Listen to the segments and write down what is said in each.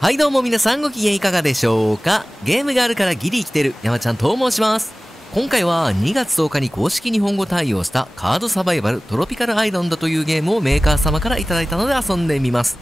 はいどうも皆さんご機嫌いかがでしょうか？ゲームがあるからギリ生きてる山ちゃんと申します。今回は2月10日に公式日本語対応したカードサバイバルトロピカルアイランドというゲームをメーカー様から頂いたので遊んでみます。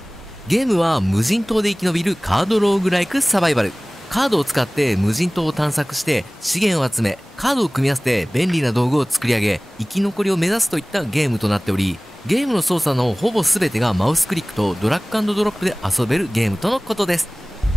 ゲームは無人島で生き延びるカードローグライクサバイバル。カードを使って無人島を探索して資源を集めカードを組み合わせて便利な道具を作り上げ生き残りを目指すといったゲームとなっておりゲームの操作のほぼ全てがマウスクリックとドラッグドロップで遊べるゲームとのことです。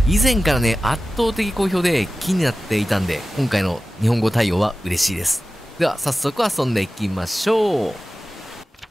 以前からね圧倒的好評で気になっていたんで今回の日本語対応は嬉しいです。では早速遊んでいきましょう。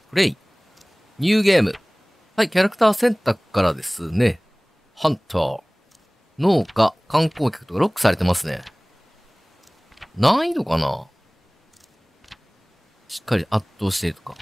プレイ。ニューゲーム。はいキャラクター選択からですね。ハンター。農家観光客とかロックされてますね。難易度かな？しっかり圧倒してるとか。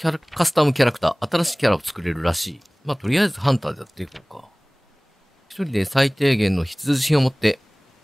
キャラ、カスタムキャラクター、新しいキャラを作れるらしい。まあ、とりあえずハンターでやっていこうか。一人で最低限の必需品を持って、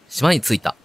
島に着いた。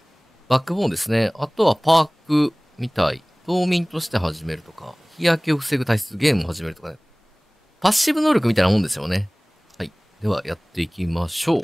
バックボーンですね。あとはパークみたい。島民として始めるとか、日焼けを防ぐ体質ゲームを始めるとかね。パッシブ能力みたいなもんですよね。はい。では、やっていきましょう。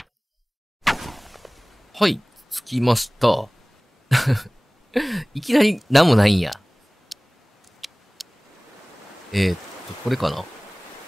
はい。着きました。いきなり何もないんや。えー、っと、これかな？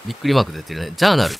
びっくりマーク出てるね。ジャーナル。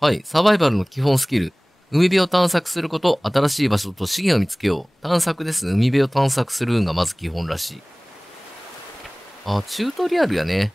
はい。サバイバルの基本スキル。海辺を探索すること、新しい場所と資源を見つけよう。探索です。海辺を探索する運がまず基本らしい。あ、チュートリアルやね。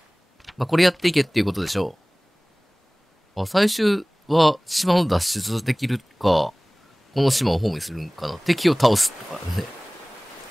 まあ、これやっていけっていうことでしょう。あ、最終は島の脱出できるか、この島をホームにするんかな。敵を倒すとかね。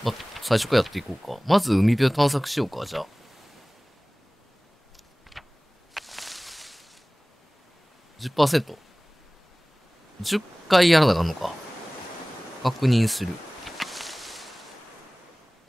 まあ、最初からやっていこうか。まず海辺を探索しようか、じゃあ。10%。10回やらなあかんのか。確認する。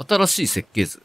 新しい設計図。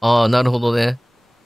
ああ、なるほどね。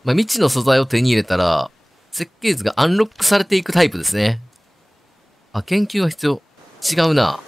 まあ、未知の素材を手に入れたら、設計図がアンロックされていくタイプですね。あ、研究が必要。違うな。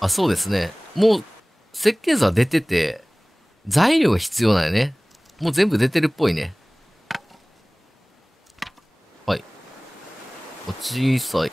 あ、そうですね。もう、設計図は出てて、材料が必要なんよね。もう全部出てるっぽいね。はい。お小さい。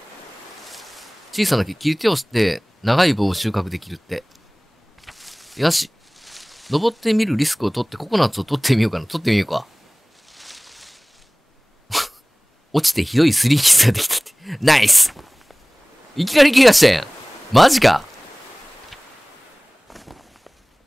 小さな木、切り手をして、長い棒を収穫できるって。よし。登ってみるリスクを取ってココナッツを取ってみようかな。取ってみようか。落ちてひどいスリーキスができたって。ナイスいきなり怪我したやん。マジか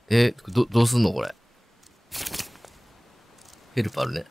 えー、ど、どうすんのこれ。ヘルプあるね。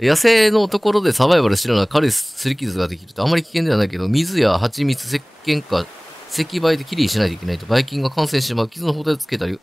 野生のところでサバイバルしろな軽いすり傷ができるとあまり危険ではないけど、水や蜂蜜、石鹸か、石灰できれいにしないといけないと、ばい菌が感染してしまう傷の包帯をつけたり、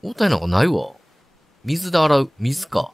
包帯なんかないわ。水で洗う？水か。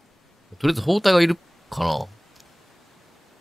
とりあえず包帯がいるかな。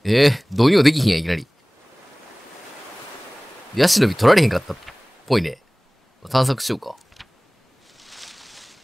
ええー、どうにもできひんや、いきなり。ヤシの実取られへんかったっぽいね。探索しようか。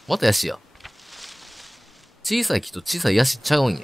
またヤシや。小さい木と小さいヤシちゃうんや。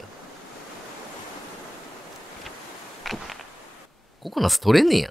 ココナス取れんねんや。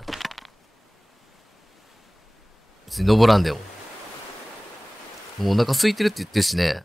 別に登らんでも。もうお腹空いてるって言ってるしね。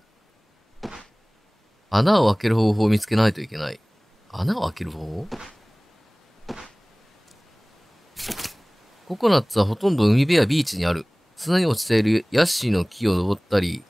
穴を開ける方法を見つけないといけない。穴を開ける方法？ココナッツはほとんど海辺やビーチにある。砂に落ちているヤッシーの木を登ったり、行っ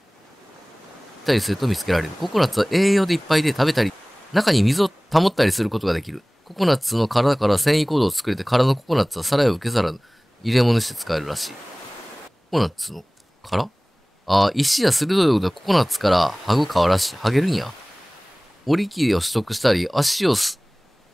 たりすると見つけられる。ココナッツは栄養でいっぱいで食べたり、中に水を保ったりすることができる。ココナッツの殻から繊維コードを作れて、殻のココナッツは皿や受け皿、入れ物にして使えるらしい。ココナッツの殻？ああ、石や鋭いことでココナッツから剥ぐ皮らしい。剥げるんや。折り切りを取得したり、足をす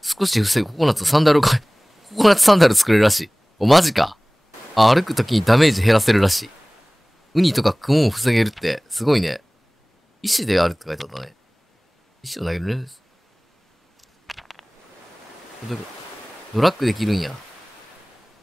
少し防ぐココナッツサンダルをか、ココナッツサンダル作れるらしい。お、マジか。あ、歩くときにダメージ減らせるらしい。ウニとか雲を防げるって、すごいね。石であるって書いてあったね。石を投げるね。ドラッグできるんや。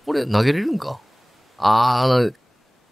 これ投げれるんか？あー、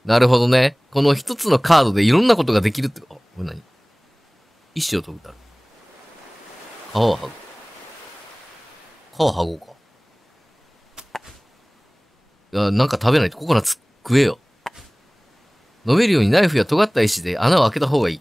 ななるほどね。この一つのカードでいろんなことができるってこと。これ何？石を研ぐたる。皮を剥ぐ。皮を剥ごうか。いや、なんか食べないとココナツ食えよ。飲めるようにナイフや尖った石で穴を開けた方がいい。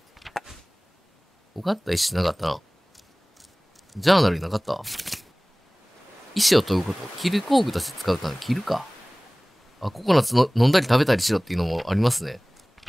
尖った石なかったな。ジャーナルになかった？石を研ぐこと。切る工具として使うため、切るか。あ、ココナッツの飲んだり食べたりしろっていうのもありますね。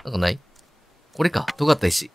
なんかない？これか。尖った石。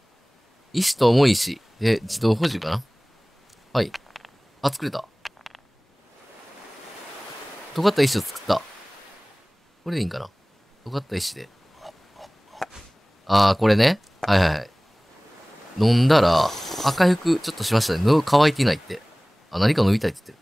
石と重い石。で、自動補充かなはい。あ、作れた。尖った石を作った。これでいいんかな尖った石で。あー、これね。はいはいはい。飲んだら、赤い服ちょっとしましたね。喉乾いていないって。あ、何か飲みたいって言ってる。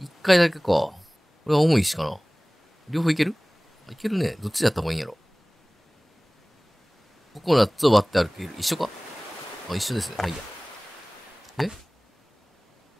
一回だけか。これは重い石かな。両方いける？いけるね。どっちでやった方がいいんやろ。ココナッツを割って歩ける。一緒か？あ、一緒ですね。はい、いや。え？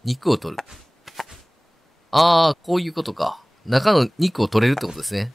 肉を取る。あー、こういうことか。中の肉を取れるってことですね。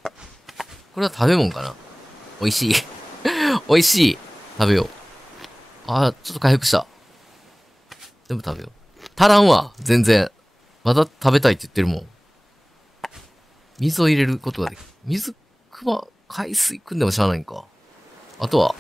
これは食べ物かな美味しい。美味しい。食べよう。あー、ちょっと回復した。全部食べよう。足らんわ。全然。まだ食べたいって言ってるもん。水を入れることができる。水、くま、海水汲んでもしゃあないんか。あとは、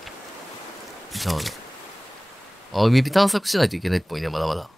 じゃあ、あ、海辺探索しないといけないっぽいね、まだまだ。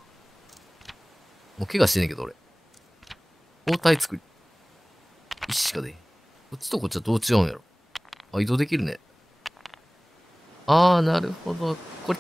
もう怪我してねんけど、俺。包帯作り。石しかで。こっちとこっちはどう違うんやろ。あ、移動できるね。あー、なるほど。こっ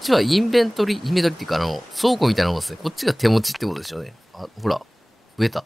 ちはインベントリ、インベントリっていうか、あの、倉庫みたいなもんですね。こっちが手持ちってことでしょうね。あ、ほら。増えた。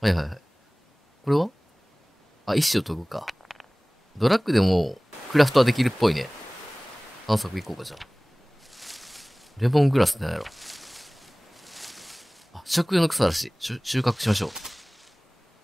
はいはいはい。これは？あ、石を研ぐか。ドラッグでも、クラフトはできるっぽいね。探索行こうか、じゃあ。レモングラスって何やろあ、食用の草らしい。収収穫しましょう。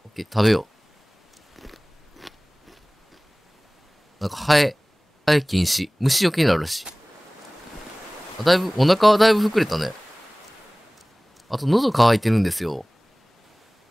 オッケー、食べよう。なんか、ハエ、ハエ禁止。虫除けになるらしい。あ、だいぶ、お腹はだいぶ膨れたね。あと、喉乾いてるんですよ。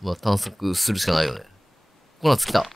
まあ、探索するしかないよね。ココナッツ来た。コ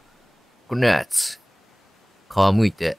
コナッツ。皮むいて、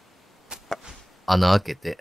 穴開けて、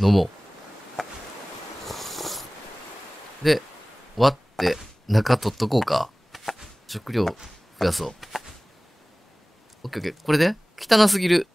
飲もう。で、割って、中取っとこうか。食料増やそう。オッケーオッケー。これで汚すぎる。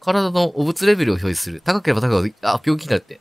体の汚物レベルを表示する。高ければ高い、あ、病気になるって。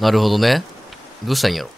なるほどね。どうしたんやろ。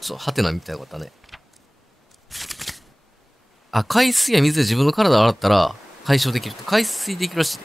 ちょっと、ハテナみたいなことだね。あ、海水や水で自分の体を洗ったら解消できると。海水できるらしいで。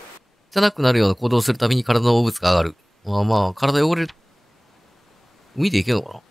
じゃなくなるような行動をするたびに体の汚物が上がる。まあまあ、体汚れる。海でいけるのかな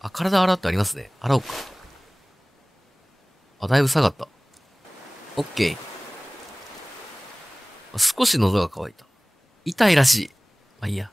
あ、体洗ってありますね。洗おうか。あ、だいぶ下がった。オッケー。少し喉が渇いた。痛いらしい。まあいいや。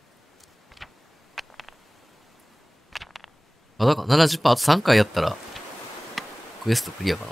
まだか ?70%、あと3回やったら、クエストクリアかな。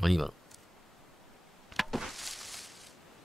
何今の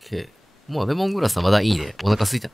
？OK。もうレモングラスはまだいいね。お腹空いた。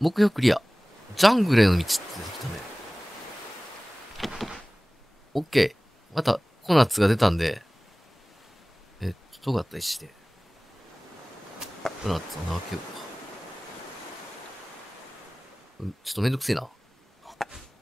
目標クリア。ジャングルへの道って出てきたね。OK。また、コナッツが出たんで、えっと、尖った石で。コナッツ穴開けようか。ちょっとめんどくせえな。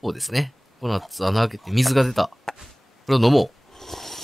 こうですね。コナッツ穴開けて水が出た。これを飲も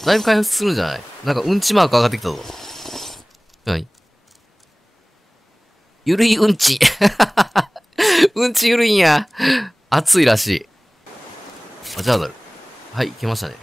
う。だいぶ回復するんじゃない？なんかうんちマーク上がってきたぞ。何ゆるいうんち。うんちゆるいんや。暑いらしい。あ、じゃあなる。はい、いけましたね。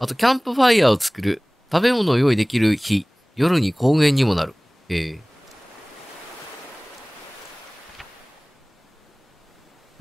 あと、キャンプファイヤーを作る。食べ物を用意できる日。夜に高原にもなる。ええ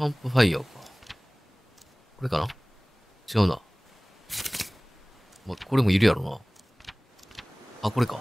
キャンプファイヤーか。これかな？違うな。ま、これもいるやろな。あ、これか。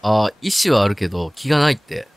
あー、石はあるけど、木がないって。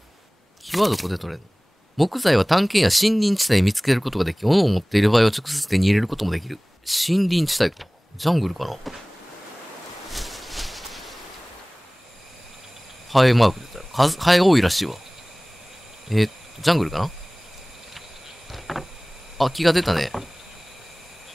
木はどこで取れるの木材は探検や森林地帯見つけることができ、斧を持っている場合は直接手に入れることもできる。森林地帯か。ジャングルかなハエマーク出たよ。数、ハエが多いらしいわ。えー、ジャングルかな？あ、木が出たね。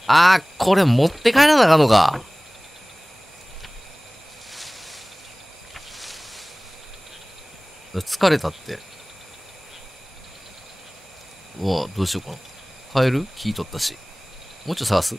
あー、これ持って帰らなあかんのか。疲れたって。うわどうしようかな。カエル木取ったし。もうちょっと探す？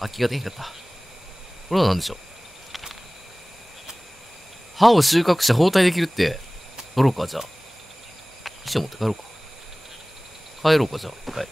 あ、気が出へんかった。これは何でしょう？歯を収穫して包帯できるって。取ろうか、じゃあ。石を持って帰ろうか。帰ろうか、じゃあ。一回。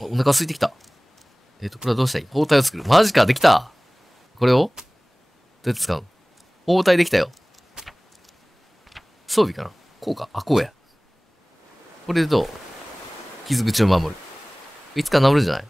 あお腹空いてきた。えっ、と、これはどうしたらい？い包帯を作る。マジか、できたこれを？どうやって使う？の包帯できたよ。装備かな？こうか？あ、こうや。これでどう？傷口を守る。いつか治るんじゃない？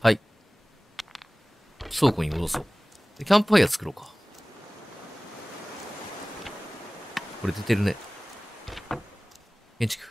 はい。倉庫に戻そう。でキャンプファイヤー作ろうか。これ出てるね。建築。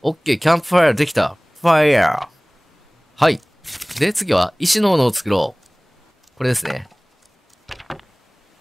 オッケー、キャンプファイヤーできた。ファイヤー。はい。で、次は石の斧を作ろう。これですね。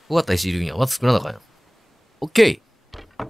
尖った石いるんや。まず作らなあかんや。オッケー。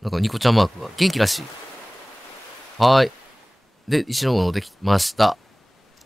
なんかニコちゃんマークが元気らしい。はーい。で、石の斧できました。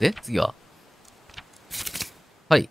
で、次ははい。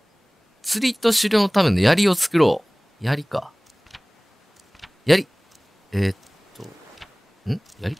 釣りと狩猟のための槍を作ろう。槍か。槍。えー、っと。ん？槍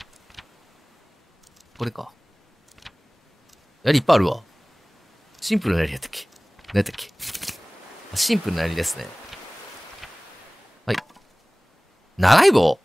これか。槍いっぱいあるわ。シンプルな槍やったっけ？何やったっけ？シンプルな槍ですね。はい。長い棒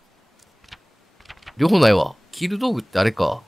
両方ないわ。キル道具ってあれか。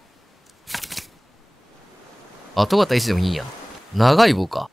あ、尖った石でもいいんや。長い棒か。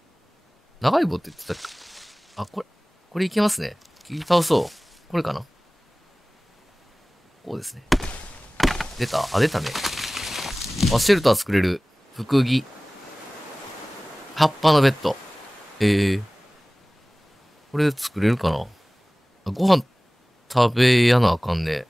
長い棒って言ってたっけ？あ、これ、これいけますね。切り倒そう。これかな？こうですね。出たあ、出たね。あ、シェルター作れる。福木。葉っぱのベッド。ええー。これ作れるかなあご飯食べやなあかんね。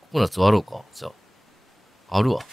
ココナッツ割ろうか。じゃあ。あるわ。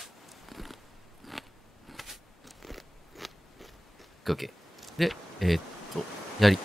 オッケー。で、えー、っと、やり。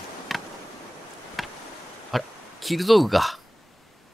あれ切る道具か。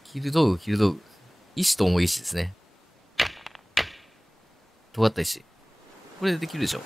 切る道具、切る道具。石と重い石ですね。尖った石。これでできるでしょ。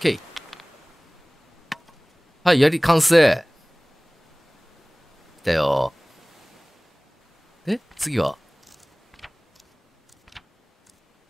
OK。はい、やり完成。来たよ。で、次は？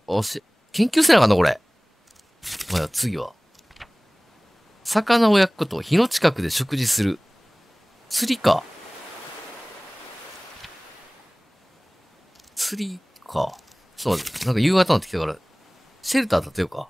おし、研究せなあかんの？これ。お前次は？魚を焼くこと、火の近くで食事する。釣りか。釣りか。ちょっと待って、なんか夕方になってきたから、シェルター立てようか。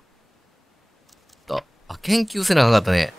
あ、研究せなあかんかったね。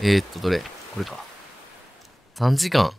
えー、っと、どれ？これか。3時間。こ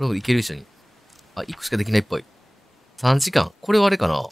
れもいける一緒に。あ、1個しかできないっぽい。3時間。これはあれかな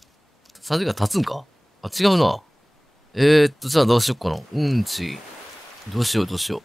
?3 時間経つんか？あ、違うな。えー、っと、じゃあどうしよっかな。うんち。どうしよう、どうしよう。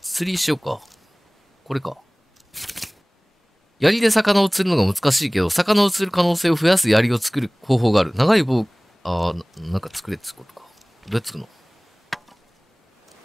釣りしようか。これか。槍で魚を釣るのが難しいけど、魚を釣る可能性を増やす槍を作る方法がある。長い棒、あーなんか作れってことか。どうやって作るの？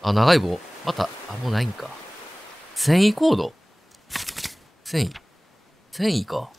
あ、長い棒。また、あ、もうないんか。繊維コード？繊維。繊維か。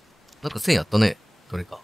なんか繊維あったね。どれか。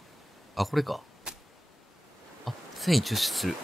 あ、これか。あ、繊維抽出する。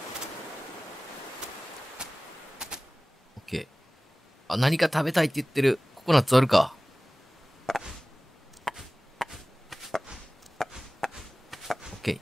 オッケー。あ、何か食べたいって言ってる。ココナッツあるか。オッケー。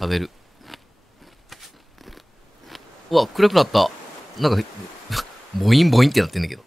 食べる。うわ、暗くなった。なんか、ボインボインってなってんだけど。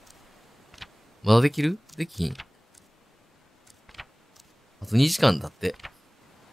まだできる？できひん。あと2時間だって。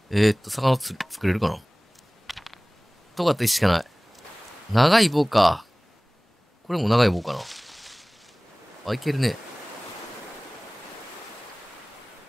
えー、っと、魚つ作れるかな？尖った石しかない。長い棒か。これも長い棒かな。あ、いけるね。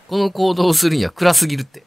この行動をするには暗すぎるって。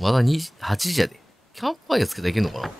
まだ2、8時やで。キャンプファイヤーつけたらいけんのかな？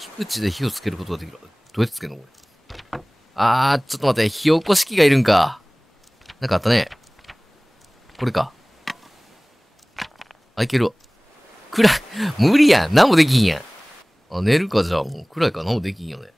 菊池で火をつけることができる。どうやってつけるの？これ。あー、ちょっと待って。火起こし器がいるんか。なんかあったね。これか。あ、いけるわ。暗い。無理やん。何もできんやん。あ、寝るか、じゃあ。もう暗いから何もできんよね。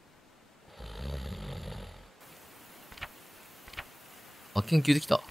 あ、研究できた。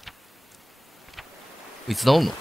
いつ治んの？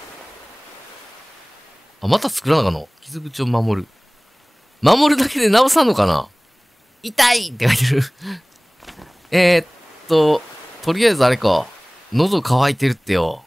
あ、また作らなあかんの？傷口を守る。守るだけで治さんのかな？痛いって書いてる。えーっと、とりあえずあれか。喉乾いてるってよ。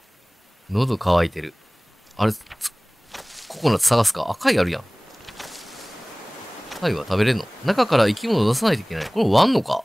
喉乾いてる。あれ、つココナッツ探すか？赤いあるやん。貝は食べれんの？中から生き物を出さないといけない。これ割んのか？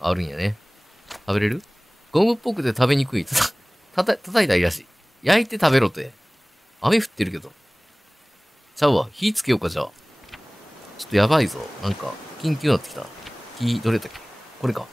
あるんやね。食べれる？ゴムっぽくて食べにくい。たた、た叩いたらいいらしい。焼いて食べろって。雨降ってるけど。ちゃうわ。火つけようか、じゃあ。ちょっとやばいぞ。なんか、緊急になってきた。火、どれだっけこれか。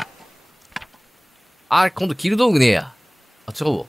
あれ、今度切る道具ねえや。あ、違うわ。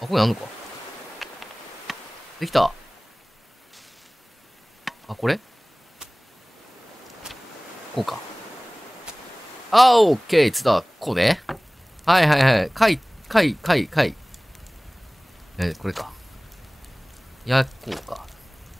あ、これあんのか。できた。あ、これ？こうか。あ、オッケー、つだ、こうね。はいはいはい。かい、かい、かい、かい。えー、これか。や、こうか。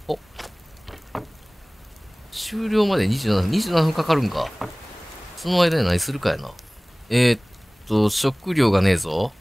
お。終了まで27分、27分かかるんか。その間に何するかやな。えー、っと、食料がねえぞ。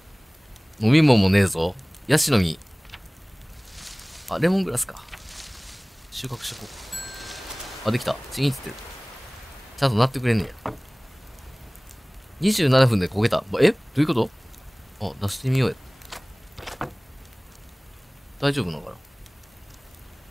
飲み物もねえぞ。ヤシの実。あ、レモングラスか。収穫しとこう。あ、できた。チンつってる。ちゃんとなってくれんねや。27分で焦げた。え？どういうこと？あ、出してみようや。大丈夫なのかな？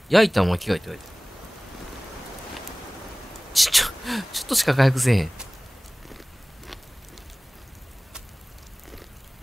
焼いた巻き貝って書いてちょ、ちょ、ちょっとしか回復せえへん。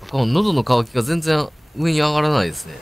この喉の渇きが全然上に上がらないですね。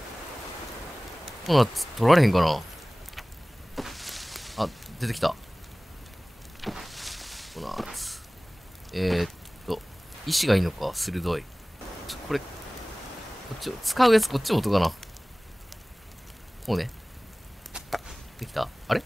ほな、取られへんかなあ、出てきた。ほな、えー、っと、石がいいのか、鋭い。ちょ、これ、こっちを、使うやつこっちも音かな。こうね。できたあれ？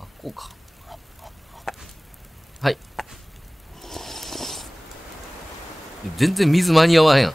あ、こうか。はい。全然水間に合わへん。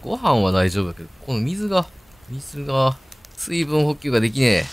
ご飯は大丈夫だけど、この水が、水が、水分補給ができねえ。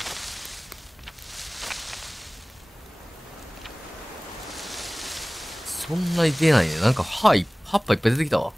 そんなに出ないね。なんか歯い、葉っぱいっぱい出てきたわ。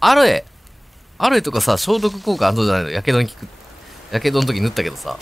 アロエアロエとかさ、消毒効果あんのじゃないの？やけどに効く。やけどの時塗ったけどさ。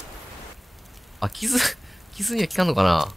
あ、傷、傷には効かんのかな？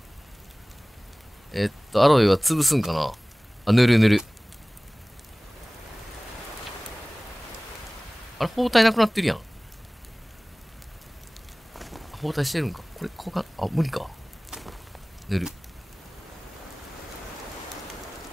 えっと、アロエは潰すんかな？あ、塗る塗る。あれ、包帯なくなってるやん。包帯してるんか？これ、こうか、あ、無理か。塗る。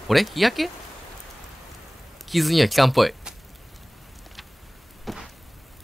これ？日焼け？傷には効かんっぽい。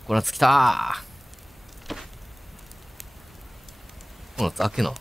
これはきたー。この開けな。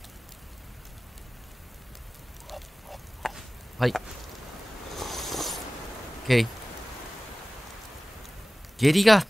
はい。ケイ。下痢が、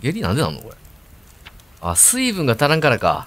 下痢なんでなのこれ。あ、水分が足らんからか。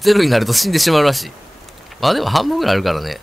ゼロになると死んでしまうらしい。まあでも半分ぐらいあるからね。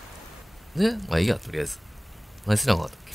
ねまあいいや、とりあえず。何すれなかったっけ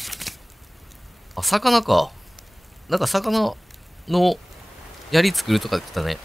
あ、魚か。なんか魚の槍作るとか言ったね。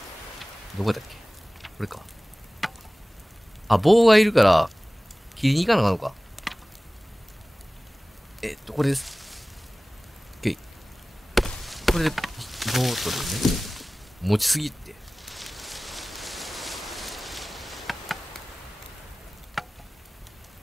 どこだっけ？これか。あ、棒がいるから、切りに行かなあかんのか。えっと、これです。OK これで、棒を取るね。持ちすぎって。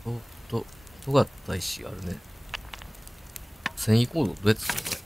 おっと、尖った石あるね。繊維コードどうやってするのこれ？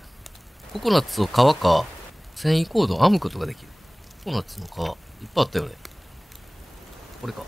ココナッツを皮か、繊維コードを編むことができる。ココナッツの皮、いっぱいあったよね。これか。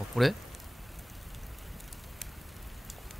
あ、これ？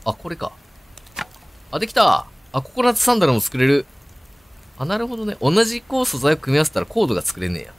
あ、これか。あ、できたあ、ココナッツサンダルも作れる。あ、なるほどね。同じこう素材を組み合わせたらコードが作れんねや。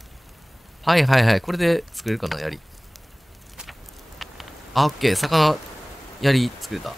はいはいはい。これで作れるかな、槍。あ、オッケー。魚、槍作れた。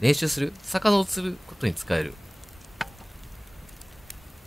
練習する？魚を釣ることに使える？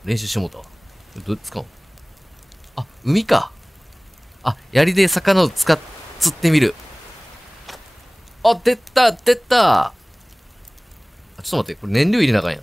練習しもうたわ。どう使う？あ、海か。あ、槍で魚を使っ、釣ってみる。あ、出た出たあちょっと待って、これ燃料入れなあかんやん。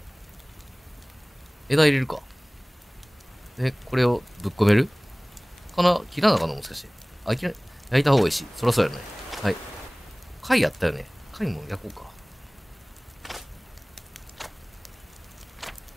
枝入れるか。で、これをぶっ込める？かな？切らなあかんの？もしかして。あ、切ら、焼いた方がいいし。そらそうやろね。はい。貝やったよね。貝も焼こうか。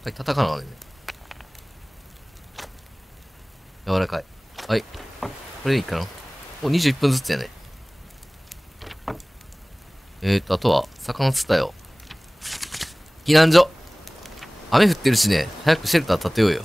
貝叩かなあかんね。柔らかい。はい。これでいいかな？お、21分ずつやね。えーと、あとは、魚釣ったよ。避難所。雨降ってるしね、早くシェルター建てようよ。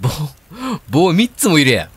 棒、棒3つも入れやん。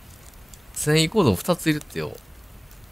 繊維コードも2ついるってよ。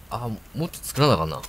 あ、もうちょっと作らなあかんな。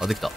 あ、できた。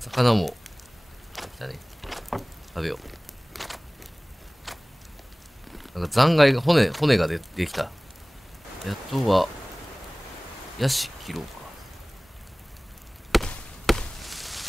魚も、できたね。食べよう。なんか残骸が、骨、骨がでできた。あとは、ヤシ切ろうか。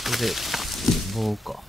これで、棒か。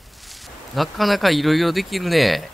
なかなかいろいろできるね。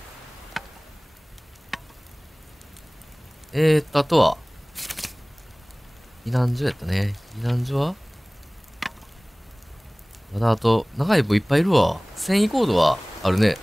えーっと、あとは、避難所やったね。避難所はまだあと、長い棒いっぱいいるわ。繊維コードはあるね。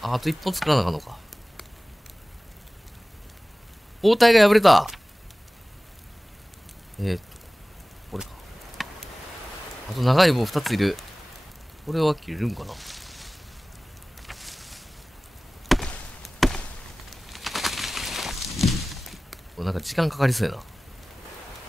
あ、あと一本作らなあかんのか。包帯が破れたえー、っと、これか。あと長い棒二ついる。これは切れるんかななんか時間かかりそうやな。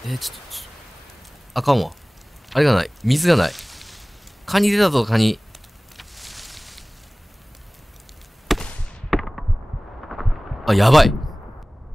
えー、ちょっと、ちょっと、あかんわ。あれがない。水がない。カニ出たぞ、カニ。あ、やばい。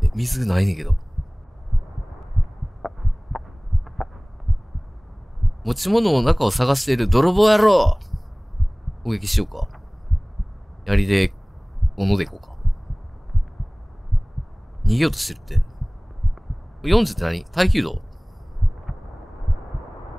え、水ないねんけど。持ち物の中を探している泥棒野郎攻撃しようか。槍で、斧でいこうか。逃げようとしてるって。40って何？耐久度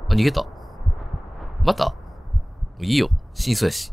あ、逃げた。また？ういいよ。死にそうやし。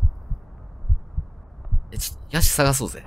え、ちょっと、ヤシ探そうぜ。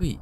うい。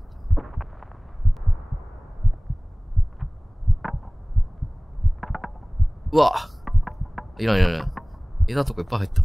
うわ。いらんいらんいらん。枝とかいっぱい入った。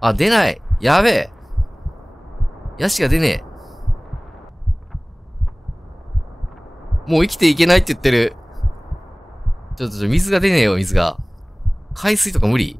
あ、出ないやべえヤシが出ねえ。もう生きていけないって言ってる。ちょっと、ちょ、水が出ねえよ、水が。海水とか無理？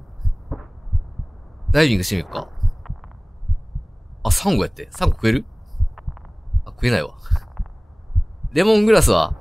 ダイビングしてみようか。あ、サンゴやって。サンゴ食える？あ、食えないわ。レモングラスは？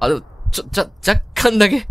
あ、でも、ちょ、ちゃ、若干だけ、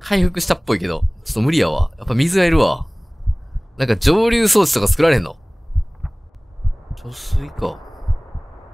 回復したっぽいけど、ちょっと無理やわ。やっぱ水がいるわ。なんか上流装置とか作られんの？貯水か。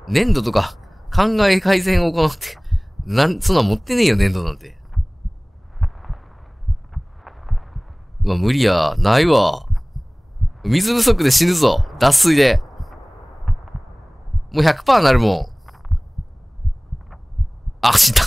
粘土とか、考え改善を行って、なん、そんな持ってねえよ、粘土なんて。うわ、無理や。ないわ。水不足で死ぬぞ。脱水で。もう100%なるもん。あ、死んだ。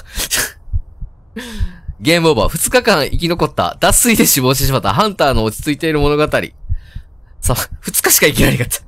ゲームオーバー。2日間生き残った。脱水で死亡してしまった。ハンターの落ち着いている物語。さあ、2日しか生きられなかった。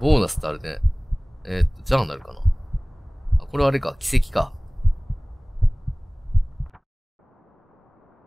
ボーナスってあるね。えー、っと、じゃあなるかな。あ、これあれか。奇跡か。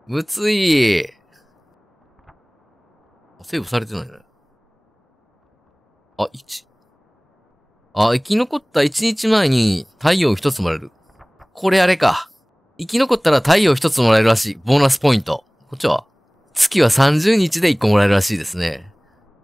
むつい。セーブされてないね。あ、1。あ、生き残った1日前に太陽1つもらえる。これあれか。生き残ったら太陽1つもらえるらしい。ボーナスポイント。こっちは月は30日で1個もらえるらしいですね。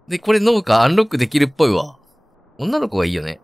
で、これ農家アンロックできるっぽいわ。女の子がいいよね。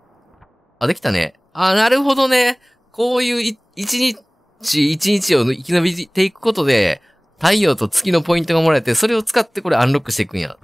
あ、できたね。あ、なるほどね。こういう一日、一日を生き延びていくことで、太陽と月のポイントがもらえて、それを使ってこれアンロックしていくんや。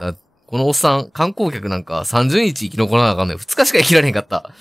このおっさん、観光客なんか30日生き残らなあかんねん。2日しか生きられへんかった。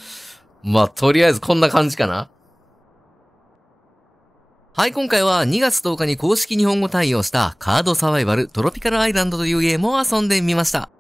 まあ、とりあえずこんな感じかな。はい、今回は2月10日に公式日本語対応したカードサバイバルトロピカルアイランドというゲームを遊んでみました。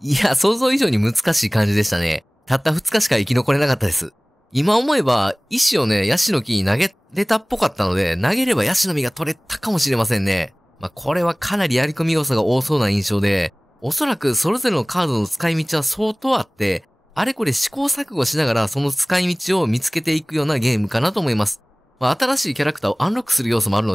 いや、想像以上に難しい感じでしたね。たった2日しか生き残れなかったです。今思えば、石をね、ヤシの木に投げれたっぽかったので、投げればヤシの実が取れたかもしれませんね。まあ、これはかなりやり込み要素が多そうな印象で、おそらくそれぞれのカードの使い道は相当あって、あれこれ試行錯誤しながらその使い道を見つけていくようなゲームかなと思います。まあ、新しいキャラクターをアンロックする要素もあるの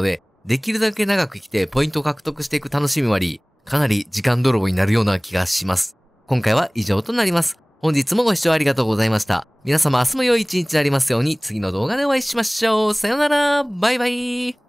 で、できるだけ長く生きてポイントを獲得していく楽しみもあり、かなり時間泥棒になるような気がします。今回は以上となります。本日もご視聴ありがとうございました。皆様明日も良い一日でありますように次の動画でお会いしましょう。さよならバイバイ